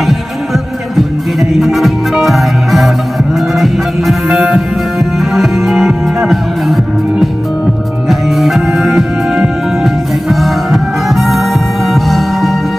say những bước chân buồn về đây Sài Gòn ơi đã bao năm rồi một ngày vui sẽ có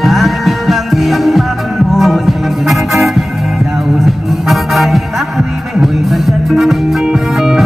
tháng những vang tiếng bác hồ xây dựng giàu dựng ngày bác huy với hồi phần chân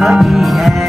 happy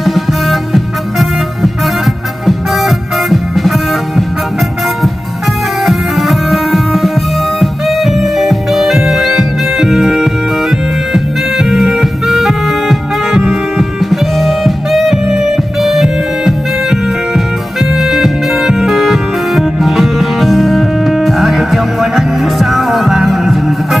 mùa nắng sao vàng rừng tóc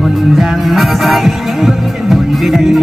rộn ràng mắt say, những bước chân buồn về đây,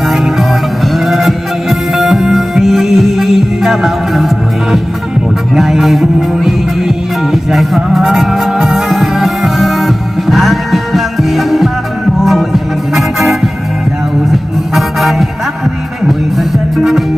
dài còn ơi tin đã bao năm rồi một ngày vui dài khó Thank you.